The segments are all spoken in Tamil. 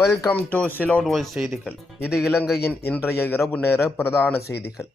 வெல்கம் டு சிலோட் செய்திகள். இது இலங்கையின் இன்றைய இரவு நேர பிரதான செய்திகள்.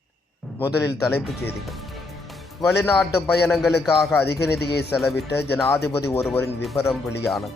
முதலில் தலைப்புச் செய்திகள். வெளிநாட்டு பயணங்களுக்காக அதிக நிதியை செலவிட்ட ஜனாதிபதி ஒருவரின் விபரம் வெளியானது.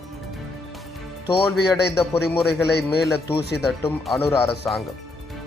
தோல்வியடைந்த பொறிமுறைகளை மேல தூசி தட்டும் அனுர் அரசாங்கம்.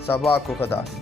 சபா குகதாஸ்.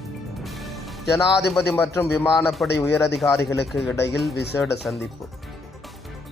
ஜனாதிபதி மற்றும் விமானப்படை உயரதிகாரிகளுக்கு இடையில் விசேட சந்திப்பு.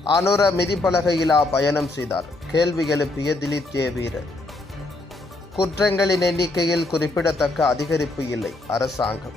அனுர மிதிப்பலகையிலா பயணம் செய்தார். கேள்வி எழுப்பிய திலீப் ஜே வீரர் குற்றங்களின் எண்ணிக்கையில் குறிப்பிடத்தக்க அதிகரிப்பு இல்லை. அரசாங்கம்.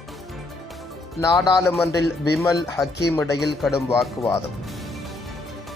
நாடாளுமன்றில் விமல் ஹக்கீம் இடையில் கடும் வாக்குவாதம்.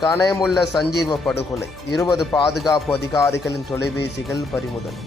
கனயமுள்ள சஞ்சீவ படுகொலை. இருபது பாதுகாப்பு அதிகாரிகளின் தொலைபேசிகள் பறிமுதல்.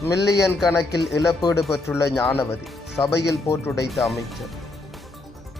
மில்லியன் கணக்கில் இழப்பீடு பெற்றுள்ள ஞானவதி. சபையில் போட்டுடைத்த அமைச்சர்.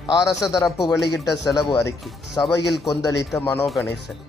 அரச தரப்பு வெளியிட்ட செலவு அறிக்கை. சபையில் கொந்தளித்த மனோ கணேசன்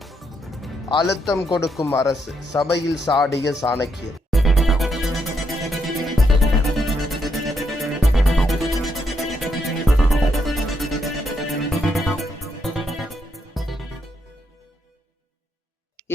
அழுத்தம் கொடுக்கும் அரசு. சபையில் சாடிய சாணக்கியர்.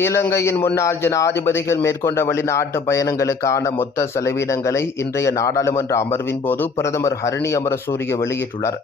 இலங்கையின் முன்னாள் ஜனாதிபதிகள் மேற்கொண்ட வெளிநாட்டு பயணங்களுக்கான மொத்த செலவினங்களை இன்றைய நாடாளுமன்ற அமர்வின் போது பிரதமர் ஹரணி அமரசூரிய வெளியிட்டுள்ளார்.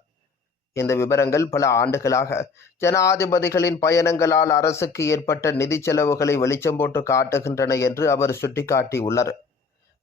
இந்த விவரங்கள் பல ஆண்டுகளாக ஜனாதிபதிகளின் பயணங்களால் அரசுக்கு ஏற்பட்ட நிதி செலவுகளை வெளிச்சம் போட்டு காட்டுகின்றன என்று அவர் சுட்டிக்காட்டியுள்ளார்.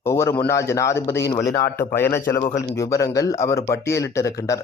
ஒவ்வொரு முன்னாள் ஜனாதிபதியின் வெளிநாட்டு பயண செலவுகளின் விவரங்கள் அவர் பட்டியலிட்டிருக்கின்றார்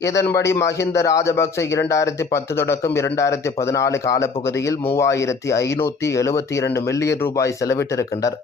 இதன்படி மஹிந்த ராஜபக்ச இரண்டாயிரத்தி பத்து தொடக்கம் இரண்டாயிரத்தி பதினாலு காலப்பகுதியில் மூவாயிரத்தி ஐநூற்றி எழுபத்தி இரண்டு மில்லியன் ரூபாய் செலவிட்டிருக்கின்றார்.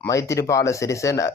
மைத்திரிபால சிறிசேன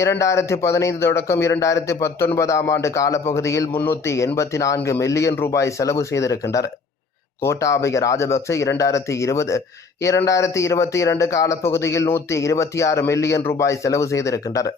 இரண்டாயிரத்தி பதினைந்து தொடக்கம் இரண்டாயிரத்தி பத்தொன்பதாம் ஆண்டு காலப்பகுதியில் முன்னூற்றி எண்பத்தி நான்கு மில்லியன் ரூபாய் செலவு செய்திருக்கின்றார். கோட்டாபய ராஜபக்ச இரண்டாயிரத்தி இருபது இரண்டாயிரத்தி இருபத்தி இரண்டு காலப்பகுதியில் நூற்றி இருபத்தி ஆறு மில்லியன் ரூபாய் செலவு செய்திருக்கின்றார்.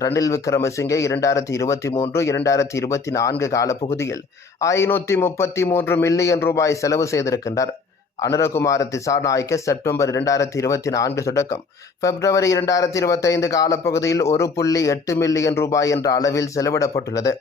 ரணில் விக்ரமசிங்கே இரண்டாயிரத்தி இருபத்தி மூன்று இரண்டாயிரத்தி இருபத்தி நான்கு காலப்பகுதியில் ஐநூற்றி முப்பத்தி மூன்று மில்லியன் ரூபாய் செலவு செய்திருக்கின்றார். அனுரகுமார திசாநாயக்க செப்டம்பர் இரண்டாயிரத்தி இருபத்தி நான்கு தொடக்கம். பிப்ரவரி இரண்டாயிரத்தி இருபத்தைந்து காலப்பகுதியில் ஒரு புள்ளி எட்டு மில்லியன் ரூபாய் என்ற அளவில் செலவிடப்பட்டுள்ளது.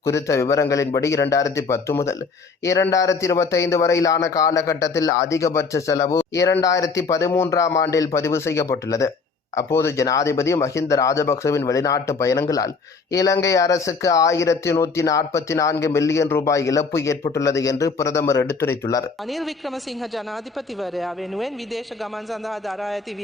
குறித்த விவரங்களின்படி இரண்டாயிரத்தி பத்து முதல் இரண்டாயிரத்தி இருபத்தைந்து வரையிலான காலகட்டத்தில் அதிகபட்ச செலவு இரண்டாயிரத்தி பதிமூன்றாம் ஆண்டில் பதிவு செய்யப்பட்டுள்ளது. அப்போது ஜனாதிபதி மஹிந்த ராஜபக்சவின் வெளிநாட்டு பயணங்களால் இலங்கை அரசுக்கு ஆயிரத்தி நூத்தி நாற்பத்தி நான்கு மில்லியன் ரூபாய் இழப்பு ஏற்பட்டுள்ளது என்று பிரதமர் எடுத்துரைத்துள்ளார். அனில் விக்ரமசிங்க ஜனாதிபதி வெனுவேன் விதேச கமன் சந்தா தாராயத்தி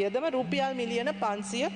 மில்லியன பான்சிய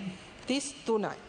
தீஸ் துணாய்.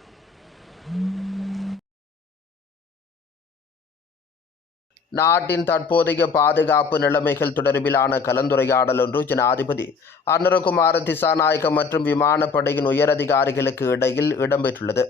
நாட்டின் தற்போதைய பாதுகாப்பு நிலைமைகள் தொடர்பிலான கலந்துரையாடல் ஒன்று ஜனாதிபதி அன்னரகுமார திசாநாயகம் மற்றும் விமானப்படையின் உயரதிகாரிகளுக்கு இடையில் இடம்பெற்றுள்ளது.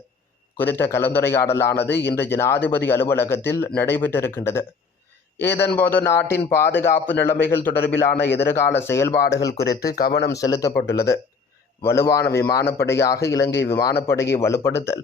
குறித்த கலந்துரையாடலானது இன்று ஜனாதிபதி அலுவலகத்தில் நடைபெற்றிருக்கின்றது. இதன்போது நாட்டின் பாதுகாப்பு நிலைமைகள் தொடர்பிலான எதிர்கால செயல்பாடுகள் குறித்து கவனம் செலுத்தப்பட்டுள்ளது. வலுவான விமானப்படையாக இலங்கை விமானப்படையை வலுப்படுத்தல்.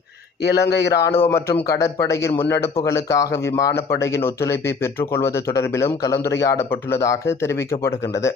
இலங்கை இராணுவ மற்றும் கடற்படையின் முன்னெடுப்புகளுக்காக விமானப்படையின் ஒத்துழைப்பை பெற்றுக்கொள்வது தொடர்பிலும் கலந்துரையாடப்பட்டுள்ளதாக தெரிவிக்கப்படுகின்றது.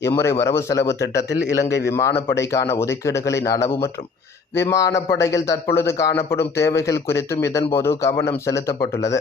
இம்முறை வரவு செலவு திட்டத்தில் இலங்கை விமானப்படைக்கான ஒதுக்கீடுகளின் அளவு மற்றும் விமானப்படையில் தற்பொழுது காணப்படும் தேவைகள் குறித்தும் இதன்போது கவனம் செலுத்தப்பட்டுள்ளது.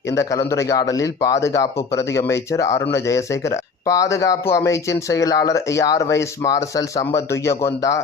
இந்த கலந்துரையாடலில் பாதுகாப்பு பிரதி அமைச்சர் அருண ஜெயசேகர பாதுகாப்பு அமைச்சின் செயலாளர் air vice marshal Sampath Thuyyakontha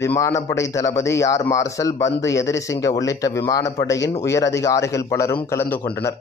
விமானப்படை தளபதி யார் மார்ஷல் பந்து எதிரிசிங்க உள்ளிட்ட விமானப்படையின் உயர் அதிகாரிகள் பலரும் கலந்து கொண்டனர்.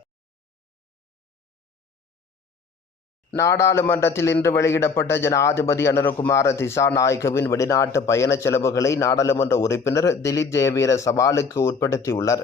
நாடாளுமன்றத்தில் இன்று வெளியிடப்பட்ட ஜனாதிபதி அனுரகுமார திசா நாயக்கவின் வெளிநாட்டு பயணச் செலவுகளை நாடாளுமன்ற உறுப்பினர் திலீப் ஜெயவீர சவாலுக்கு உட்படுத்தியுள்ளார்.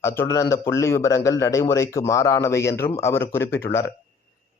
அத்துடன் அந்த புள்ளி விவரங்கள் நடைமுறைக்கு மாறானவை என்றும் அவர் குறிப்பிட்டுள்ளார்.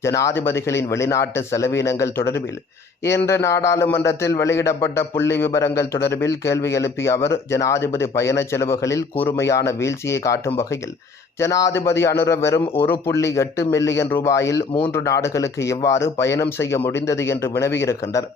ஜனாதிபதிகளின் வெளிநாட்டு செலவினங்கள் தொடர்பில் இன்று நாடாளுமன்றத்தில் வெளியிடப்பட்ட புள்ளி விவரங்கள் தொடர்பில் கேள்வி எழுப்பிய அவர் ஜனாதிபதி பயணச் செலவுகளில் கூர்மையான வீழ்ச்சியை காட்டும் வகையில் ஜனாதிபதி அனுர வெறும் ஒரு புள்ளி எட்டு மில்லியன் ரூபாயில் மூன்று நாடுகளுக்கு எவ்வாறு பயணம் செய்ய முடிந்தது என்று வினவியிருக்கின்றார்.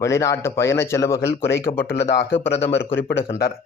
வெளிநாட்டு பயணச் செலவுகள் குறைக்கப்பட்டுள்ளதாக பிரதமர் குறிப்பிடுகின்றார்.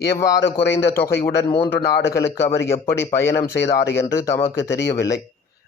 இவ்வாறு குறைந்த தொகையுடன் மூன்று நாடுகளுக்கு அவர் எப்படி பயணம் செய்தார் என்று தமக்கு தெரியவில்லை.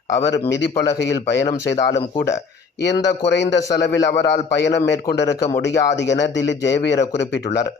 அவர் மிதிப்பலகையில் பயணம் செய்தாலும் கூட இந்த குறைந்த செலவில் அவரால் பயணம் மேற்கொண்டிருக்க முடியாது என திலீப் ஜெயவீர குறிப்பிட்டுள்ளார்.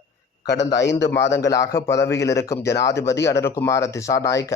கடந்த ஐந்து மாதங்களாக பதவியில் இருக்கும் ஜனாதிபதி அனுரகுமார திசாநாயக்க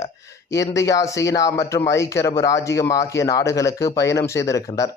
இந்தியா சீனா மற்றும் ஐக்கிய அரபு ராஜ்யம் ஆகிய நாடுகளுக்கு பயணம் செய்திருக்கின்றார்.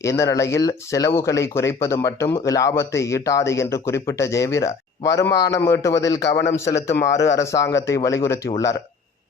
இந்த நிலையில் செலவுகளை குறைப்பது மட்டும் லாபத்தை ஈட்டாது என்று குறிப்பிட்ட ஜெயவீர வருமானம் ஈட்டுவதில் கவனம் செலுத்துமாறு அரசாங்கத்தை வலியுறுத்தியுள்ளார்.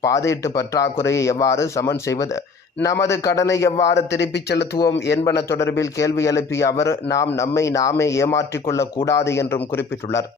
பாதீட்டு பற்றாக்குறையை எவ்வாறு சமன் செய்வது? நமது கடனை எவ்வாறு திருப்பிச் செலுத்துவோம் என்பன தொடர்பில் கேள்வி எழுப்பிய அவர் நாம் நம்மை நாமே ஏமாற்றிக் கொள்ளக்கூடாது என்றும் குறிப்பிட்டுள்ளார்.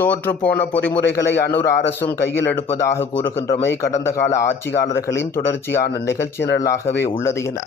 தோற்றுப்போன பொறிமுறைகளை அனுர் அரசும் கையில் எடுப்பதாக கூறுகின்றமை கடந்த கால ஆட்சியாளர்களின் தொடர்ச்சியான நிகழ்ச்சி நிரலாகவே உள்ளது என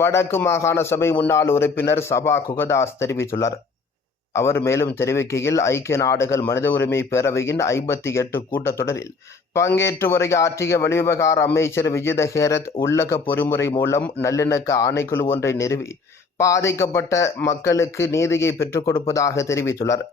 வடக்கு மாகாண சபை முன்னாள் உறுப்பினர் சபா குகதாஸ் தெரிவித்துள்ளார். அவர் மேலும் தெரிவிக்கையில் ஐக்கிய நாடுகள் மனித உரிமை பேரவையின் ஐம்பத்தி எட்டு கூட்டத்தொடரில் பங்கேற்று உரையாற்றிய வெளிவிவகார அமைச்சர் விஜித ஹேரத் உள்ளக பொறிமுறை மூலம் நல்லிணக்க ஆணைக்குழு ஒன்றை நிறுவி பாதிக்கப்பட்ட மக்களுக்கு நீதியை பெற்றுக் கொடுப்பதாக தெரிவித்துள்ளார்.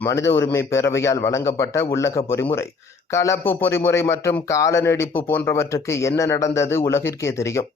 மனித உரிமை பேரவையால் வழங்கப்பட்ட உள்ளக பொறிமுறை கலப்பு பொறிமுறை மற்றும் கால நீடிப்பு போன்றவற்றுக்கு என்ன நடந்தது உலகிற்கே தெரியும்.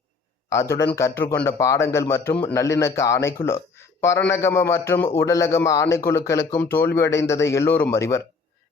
அத்துடன் கற்றுக்கொண்ட பாடங்கள் மற்றும் நல்லிணக்க ஆணைக்குழு பரணகம மற்றும் உடலகம ஆணைக்குழுக்களுக்கும் தோல்வியடைந்ததை எல்லோரும் அறிவர்.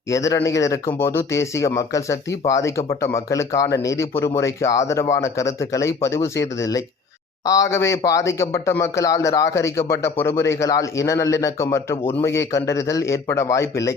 எதிரணியில் இருக்கும்போது தேசிய மக்கள் சக்தி பாதிக்கப்பட்ட மக்களுக்கான நீதி பொறிமுறைக்கு ஆதரவான கருத்துக்களை பதிவு செய்ததில்லை. ஆகவே பாதிக்கப்பட்ட மக்களால் நிராகரிக்கப்பட்ட பொறிமுறைகளால் இன நல்லிணக்கம் மற்றும் உண்மையை கண்டறிதல் ஏற்பட வாய்ப்பில்லை.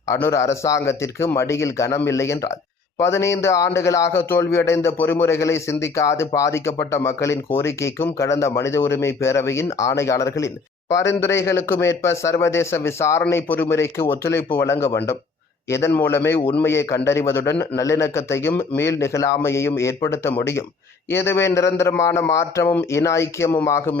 அனுர் அரசாங்கத்திற்கு மடியில் கனம் இல்லை என்றால் பதினைந்து ஆண்டுகளாக தோல்வியடைந்த பொறிமுறைகளை சிந்திக்காது பாதிக்கப்பட்ட மக்களின் கோரிக்கைக்கும் கடந்த மனித உரிமை பேரவையின் ஆணையாளர்களின் பரிந்துரைகளுக்கும் ஏற்ப சர்வதேச விசாரணை பொறிமுறைக்கு ஒத்துழைப்பு வழங்க வேண்டும். இதன் மூலமே உண்மையை கண்டறிவதுடன் நல்லிணக்கத்தையும் மீள் நிகழாமையையும் ஏற்படுத்த முடியும். இதுவே நிரந்தரமான மாற்றமும் இன ஐக்கியமுமாகும்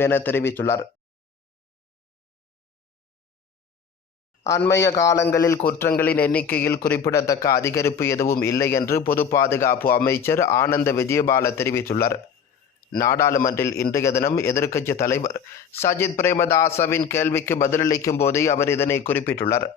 என தெரிவித்துள்ளார். அண்மைய காலங்களில் குற்றங்களின் எண்ணிக்கையில் குறிப்பிடத்தக்க அதிகரிப்பு எதுவும் இல்லை என்று பொது பாதுகாப்பு அமைச்சர் ஆனந்த விஜயபால தெரிவித்துள்ளார். நாடாளுமன்றில் இன்றைய தினம் எதிர்க்கட்சி தலைவர் சஜித் பிரேமதாசவின் கேள்விக்கு பதிலளிக்கும் போதே அவர் இதனை குறிப்பிட்டுள்ளார்.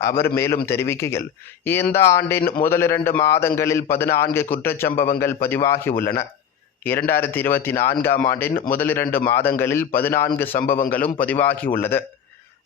அவர் மேலும் தெரிவிக்கையில் இந்த ஆண்டின் முதலிரண்டு மாதங்களில் பதினான்கு குற்றச்சம்பவங்கள் பதிவாகி உள்ளன. இரண்டாயிரத்தி இருபத்தி நான்காம் ஆண்டின் முதலிரண்டு மாதங்களில் பதினான்கு சம்பவங்களும் பதிவாகியுள்ளது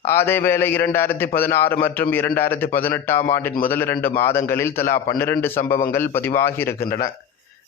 அதேவேளை இரண்டாயிரத்தி பதினாறு மற்றும் இரண்டாயிரத்தி பதினெட்டாம் ஆண்டின் முதலிரண்டு மாதங்களில் தலா பன்னிரண்டு சம்பவங்கள் பதிவாகியிருக்கின்றன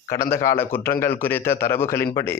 கடந்த கால குற்றங்கள் குறித்த தரவுகளின்படி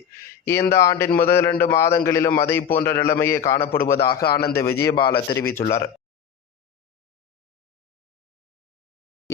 இந்த ஆண்டின் முதல் இரண்டு மாதங்களிலும் அதை போன்ற நிலைமையே காணப்படுவதாக ஆனந்த விஜயபால தெரிவித்துள்ளார்.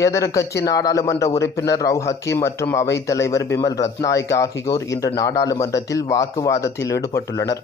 எதிர்க்கட்சி நாடாளுமன்ற உறுப்பினர் ரவ் ஹக்கீம் மற்றும் அவைத் தலைவர் பிமல் ரத்நாயக் ஆகியோர் இன்று நாடாளுமன்றத்தில் வாக்குவாதத்தில் ஈடுபட்டுள்ளனர்.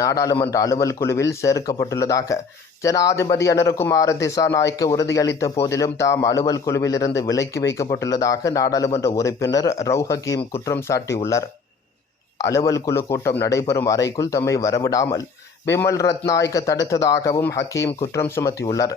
நாடாளுமன்ற அலுவல் குழுவில் சேர்க்கப்பட்டுள்ளதாக ஜனாதிபதி அனுரகுமார திசாநாய்க்கு உறுதியளித்த போதிலும் தாம் அலுவல் குழுவில் இருந்து விலக்கி வைக்கப்பட்டுள்ளதாக நாடாளுமன்ற உறுப்பினர் ரவ் ஹக்கீம் குற்றம் சாட்டியுள்ளார். அலுவல் குழு கூட்டம் நடைபெறும் அறைக்குள் தம்மை வரவிடாமல் பிமல் ரத்நாயக்க தடுத்ததாகவும் ஹக்கீம் குற்றம் சுமத்தியுள்ளார்.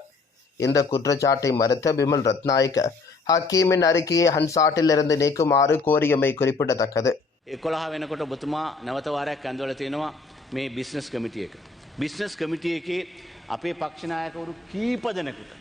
இந்த குற்றச்சாட்டை மறுத்த பிமல் ரத்நாயக்க ஹக்கீமின் அறிக்கையை ஹன்சாட்டிலிருந்து நீக்குமாறு கோரியமை குறிப்பிடத்தக்கது එකොළහ වෙනකොට ඔබතුමා නැවතවාරයක් ඇන්දවල තියෙනවා මේ බිස්නස් කමිටිය එක. බිස්නස් කමිටිය එකේ අපේ පක්ෂනායකවරු කීප දෙනෙකුට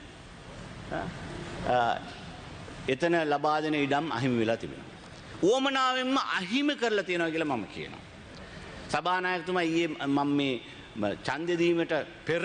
අ, එතන ලබාදන ඉඩම් අහිමි වෙලා තිබෙන. ඕමනාවෙන්ම අහිම කරලා තියෙනවා කියලා මම කියනවා. සභානායකතුමා ඒ මම මේ චන්දදීමට පෙර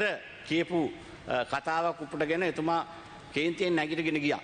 කියපු අ, කතාවක් උපටගෙන එතුමා කේන්තියෙන් නැගිටගෙන ගියා.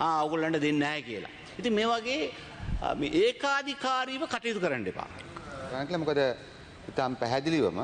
ආ ඔගොල්ලන්ට දෙන්නේ නැහැ කියලා. ඉතින් මේ වගේ අ, මේ ඒකාධිකාරීව කටයුතු කරන්න එපා. රැකල මොකද ඉතාම් පැහැදිලිවම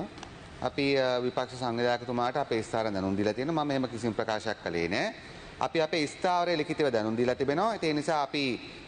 අපි අ, විපක්ෂ සංවිධායකතුමාට අපේ ස්ථාර දැනුම් දීලා තියෙන මම එහෙම කිසිම ප්‍රකාශයක් කළේ නෑ. අපි අපේ ස්ථාවරය ලිඛිතව දැනුම් දීලා තිබෙනවා. ඒ නිසා අපි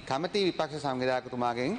කැමති විපක්ෂ සංවිධායකතුමාගෙන්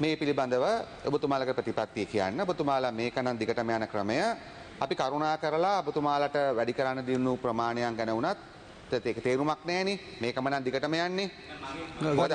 මේ පිළිබඳව ඔබතුමාලගේ ප්‍රතිපත්තිය කියන්න. ඔබතුමාලා මේක නම් දිගටම යන ක්‍රමය අපි කරුණා කරලා ඔබතුමාලට වැඩි කරන්න දිනු ප්‍රමාණයක් ගැන වුණත් ඒක තේරුමක් නෑනේ. මේකම නම් දිගටම යන්නේ. මොකද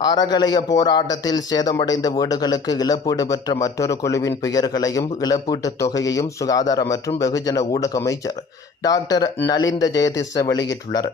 அறகலைய போராட்டத்தில் சேதமடைந்த வீடுகளுக்கு இழப்பீடு பெற்ற மற்றொரு குழுவின் பெயர்களையும் இழப்பீட்டுத் தொகையையும் சுகாதார மற்றும் வெகுஜன ஊடக அமைச்சர் டாக்டர் நலிந்த ஜெயதிச வெளியிட்டுள்ளார்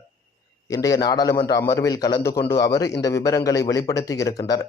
இன்றைய நாடாளுமன்ற அமர்வில் கலந்து கொண்டு அவர் இந்த விவரங்களை வெளிப்படுத்தியிருக்கின்றார்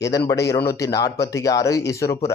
இதன்படி இருநூற்றி நாற்பத்தி ஆறு இசுருபுர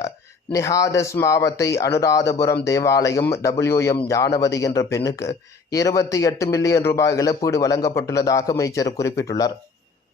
நிஹாதஸ் மாவத்தை அனுராதபுரம் தேவாலயம் டபிள்யூஎம் ஞானவதி என்ற பெண்ணுக்கு இருபத்தி எட்டு மில்லியன் ரூபாய் இழப்பீடு வழங்கப்பட்டுள்ளதாக அமைச்சர் குறிப்பிட்டுள்ளார்.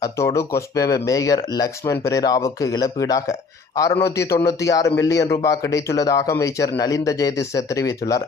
அத்தோடு கொஸ்பேவ மேயர் லக்ஷ்மன் பெரேராவுக்கு இழப்பீடாக அறுநூற்றி தொண்ணூற்றி ஆறு மில்லியன் ரூபாய் கிடைத்துள்ளதாக அமைச்சர் நலிந்த ஜெயதிச தெரிவித்துள்ளார்.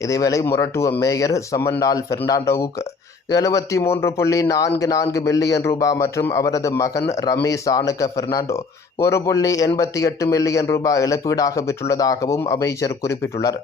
இதேவேளை முரட்டுவ மேயர் சம்மன்னால் பெர்னாண்டோவுக்கு எழுபத்தி மூன்று புள்ளி நான்கு நான்கு மில்லியன் ரூபாய் மற்றும் அவரது மகன் ரமேஷ் ஆனக்க பெர்னாண்டோ ஒரு புள்ளி எண்பத்தி எட்டு மில்லியன் ரூபாய் இழப்பீடாக பெற்றுள்ளதாகவும் அமைச்சர் குறிப்பிட்டுள்ளார்.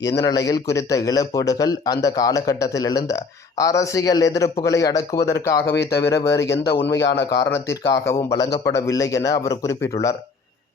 இந்த நிலையில் குறித்த இழப்பீடுகள் அந்த காலகட்டத்தில் எழுந்த அரசியல் எதிர்ப்புகளை அடக்குவதற்காகவே தவிர வேறு எந்த உண்மையான காரணத்திற்காகவும் வழங்கப்படவில்லை என அவர் குறிப்பிட்டுள்ளார்.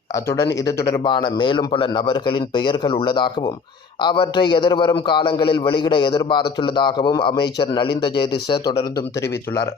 அத்துடன் இது தொடர்பான மேலும் பல நபர்களின் பெயர்கள் உள்ளதாகவும் அவற்றை எதிர்வரும் காலங்களில் வெளியிட எதிர்பார்த்துள்ளதாகவும் அமைச்சர் நலிந்த ஜெயதிச தொடர்ந்தும் தெரிவித்துள்ளார்.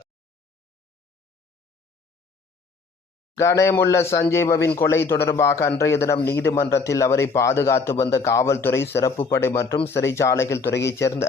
கணேமுள்ள சஞ்சீவவின் கொலை தொடர்பாக அன்றைய தினம் நீதிமன்றத்தில் அவரை பாதுகாத்து வந்த காவல்துறை சிறப்பு படை மற்றும் சிறைச்சாலைகள் துறையைச் சேர்ந்த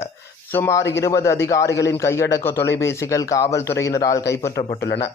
சுமார் இருபது அதிகாரிகளின் கையடக்க தொலைபேசிகள் காவல்துறையினரால் கைப்பற்றப்பட்டுள்ளன.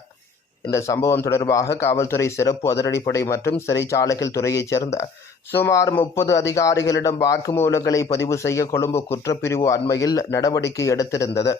இந்த சம்பவம் தொடர்பாக காவல்துறை சிறப்பு அதிரடிப்படை மற்றும் சிறைச்சாலைகள் துறையைச் சேர்ந்த சுமார் முப்பது அதிகாரிகளிடம் வாக்குமூலங்களை பதிவு செய்ய கொழும்பு குற்றப்பிரிவு அண்மையில் நடவடிக்கை எடுத்திருந்தது.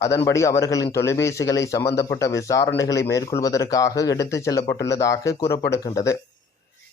அதன்படி அவர்களின் தொலைபேசிகளை சம்பந்தப்பட்ட விசாரணைகளை மேற்கொள்வதற்காக எடுத்துச் செல்லப்பட்டுள்ளதாக கூறப்படுகின்றது.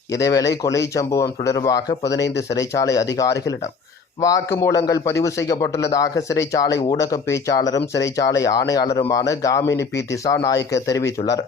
இதேவேளை கொலை சம்பவம் தொடர்பாக பதினைந்து சிறைச்சாலை அதிகாரிகளிடம் வாக்குமூலங்கள் பதிவு செய்யப்பட்டுள்ளதாக சிறைச்சாலை ஊடக பேச்சாளரும் சிறைச்சாலை ஆணையாளருமான காமினி பி. திசாநாயக்க தெரிவித்துள்ளார்.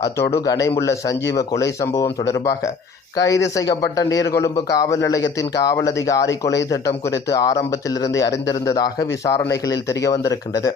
அத்தோடு கனைமுள்ள சஞ்சீவ கொலை சம்பவம் தொடர்பாக கைது செய்யப்பட்ட நீர்கொழும்பு காவல் நிலையத்தின் காவல் அதிகாரி கொலை திட்டம் குறித்து ஆரம்பத்திலிருந்தே அறிந்திருந்ததாக விசாரணைகளில் தெரிய வந்திருக்கின்றது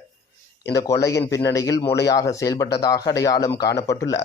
இந்த கொலையின் பின்னணியில் மூளையாக செயல்பட்டதாக அடையாளம் காணப்பட்டுள்ள.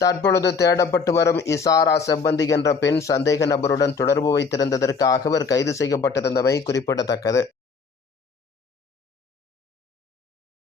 தற்பொழுது தேடப்பட்டு வரும் இசாரா செம்பந்தி என்ற பெண் சந்தேக நபருடன் தொடர்பு வைத்திருந்ததற்காக அவர் கைது செய்யப்பட்டிருந்தமை குறிப்பிடத்தக்கது.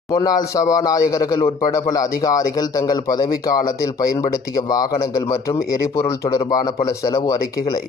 முன்னாள் சபாநாயகர்கள் உட்பட பல அதிகாரிகள் தங்கள் பதவிக்காலத்தில் பயன்படுத்திய வாகனங்கள் மற்றும் எரிபொருள் தொடர்பான பல செலவு அறிக்கைகளை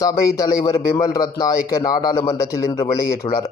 சபை தலைவர் பிமல் ரத்நாயக்க நாடாளுமன்றத்தில் இன்று வெளியிட்டுள்ளார்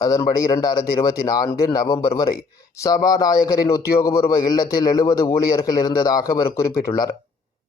அதன்படி இரண்டாயிரத்தி இருபத்தி நான்கு நவம்பர் வரை சபாநாயகரின் உத்தியோகபூர்வ இல்லத்தில் எழுபது ஊழியர்கள் இருந்ததாக அவர் குறிப்பிட்டுள்ளார்.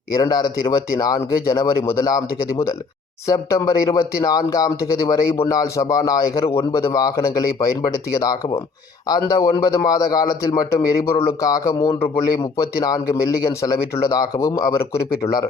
இரண்டாயிரத்தி இருபத்தி நான்கு ஜனவரி முதலாம் திகதி முதல் செப்டம்பர் இருபத்தி நான்காம் திகதி வரை முன்னாள் சபாநாயகர் ஒன்பது வாகனங்களை பயன்படுத்தியதாகவும் அந்த ஒன்பது மாத காலத்தில் மட்டும் எரிபொருளுக்காக மூன்று புள்ளி முப்பத்தி நான்கு மில்லியன் செலவிட்டுள்ளதாகவும் அவர் குறிப்பிட்டுள்ளார்.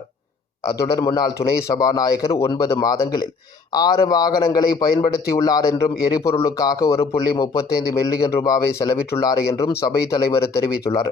அத்துடன் முன்னாள் துணை சபாநாயகர் ஒன்பது மாதங்களில் ஆறு வாகனங்களை பயன்படுத்தியுள்ளார் என்றும் எரிபொருளுக்காக ஒரு புள்ளி முப்பத்தைந்து மில்லியன் ரூபாவை செலவிட்டுள்ளார் என்றும் சபை தலைவர் தெரிவித்துள்ளார்.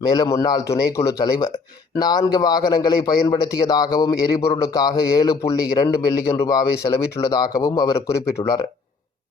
மேலும் முன்னாள் துணைக்குழு தலைவர் நான்கு வாகனங்களை பயன்படுத்தியதாகவும் எரிபொருளுக்காக ஏழு புள்ளி இரண்டு மில்லியன் ரூபாவை செலவிட்டுள்ளதாகவும் அவர் குறிப்பிட்டுள்ளார்.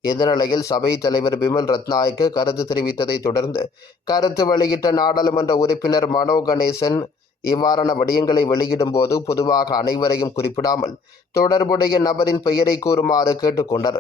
இந்த நிலையில் சபை தலைவர் பிமல் ரத்நாயக்க கருத்து தெரிவித்ததை தொடர்ந்து கருத்து வெளியிட்ட நாடாளுமன்ற உறுப்பினர் மனோ கணேசன் இவ்வாறான விடயங்களை வெளியிடும் போது பொதுவாக அனைவரையும் குறிப்பிடாமல் தொடர்புடைய நபரின் பெயரை கூறுமாறு கேட்டுக்கொண்டனர்.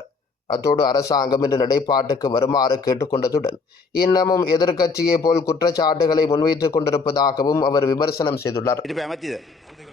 அத்தோடு அரசாங்கம் இந்த நிலைப்பாட்டுக்கு வருமாறு கேட்டுக்கொண்டதுடன் இன்னமும் எதிர்க்கட்சியை போல் குற்றச்சாட்டுகளை முன்வைத்துக் கொண்டிருப்பதாகவும் அவர் விமர்சனம் செய்துள்ளார்.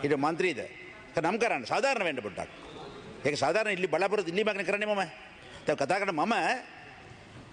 ಇದು ಮಂತ್ರಿ ಇದೆ ನಮ್ಮ ಕಾರಣ ಸಾಧಾರಣ ವೇಂಡಪಟ್ಟಾಗ ಈಗ ಸಾಧಾರಣ ಇಲ್ಲಿ ಬಳ್ಳಾಪುರದ ಇಲ್ಲಿ ಮಗನ ಕರಣಿ ಮಮ್ಮ ತಾವು ಕಥಾಕರಣ ಮಮ್ಮ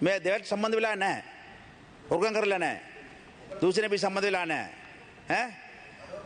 ಮೇ ದೇವಕ್ಕೆ ಸಂಬಂಧವಿಲ್ಲ ಅಣ್ಣ ಹುರ್ಗಂಗರಲ್ಲ ಅಣ್ಣ ದೂಸರೇ ಬಿ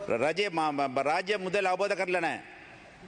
රජයේ මා- මා- රාජ්‍ය මුදල් අවබෝධ කරලා නැහැ.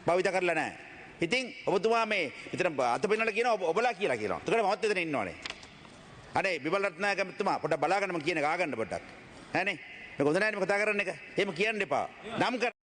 භාවිත කරලා නැහැ. ඉතින් ඔබතුමා මේ ඉතන අත පෙන්නලා කියන ඔබලා කියලා කියනවා. එතකොට මමත් එතන ඉන්නවනේ. අනේ බිබල් රත්නායකතුමා පොඩ්ඩක් බලාගන්න මම කියන එක ආගන්න පොඩ්ඩක්. ඈනේ? මේක හොඳ නැහැ නේ කතා කරන්න එක. එහෙම කියන්න එපා. නම් කර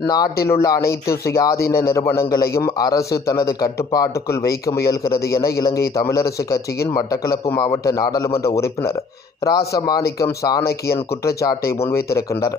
நாட்டிலுள்ள அனைத்து சுயாதீன நிறுவனங்களையும் அரசு தனது கட்டுப்பாட்டுக்குள் வைக்க முயல்கிறது என இலங்கை தமிழரசு கட்சியின் மட்டக்களப்பு மாவட்ட நாடாளுமன்ற உறுப்பினர் ராசமாணிக்கம் சாணக்கியன் குற்றச்சாட்டை முன்வைத்திருக்கின்றார்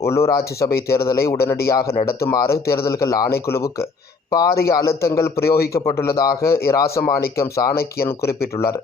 உள்ளூராட்சி சபை தேர்தலை உடனடியாக நடத்துமாறு தேர்தல்கள் ஆணைக்குழுவுக்கு பாரிய அழுத்தங்கள் பிரயோகிக்கப்பட்டுள்ளதாக இராசமாணிக்கம் சாணக்கியன் குறிப்பிட்டுள்ளார்.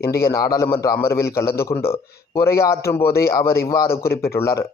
இன்றைய நாடாளுமன்ற அமர்வில் கலந்து கொண்டு உரையாற்றும் போதே அவர் இவ்வாறு குறிப்பிட்டுள்ளார்.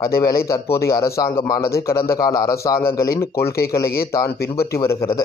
அதேவேளை தற்போதைய அரசாங்கமானது கடந்த கால அரசாங்கங்களின் கொள்கைகளையே தான் பின்பற்றி வருகிறது.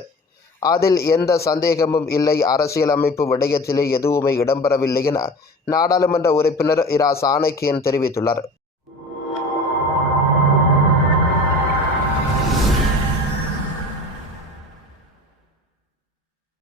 அதில் எந்த சந்தேகமும் இல்லை. அரசியலமைப்பு விடயத்திலே எதுவுமே இடம்பெறவில்லை என நாடாளுமன்ற உறுப்பினர் இரா. சாணக்கியன் தெரிவித்துள்ளார்.